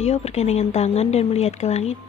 Ayo bergandengan tangan dan melihat ke langit.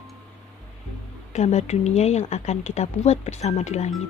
Gambar dunia yang akan kita buat bersama di langit.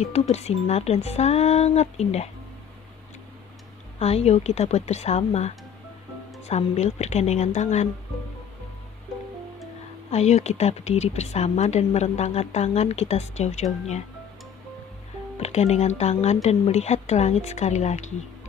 Itu bersinar dan sangat indah. Ayo kita buat bersama sambil bergandengan tangan. Ayo kita berdiri bersama dan merentangkan tangan kita sejauh-jauhnya. Bergandengan tangan dan melihat ke langit sekali lagi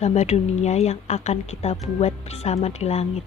gambar dunia yang akan kita buat bersama di langit.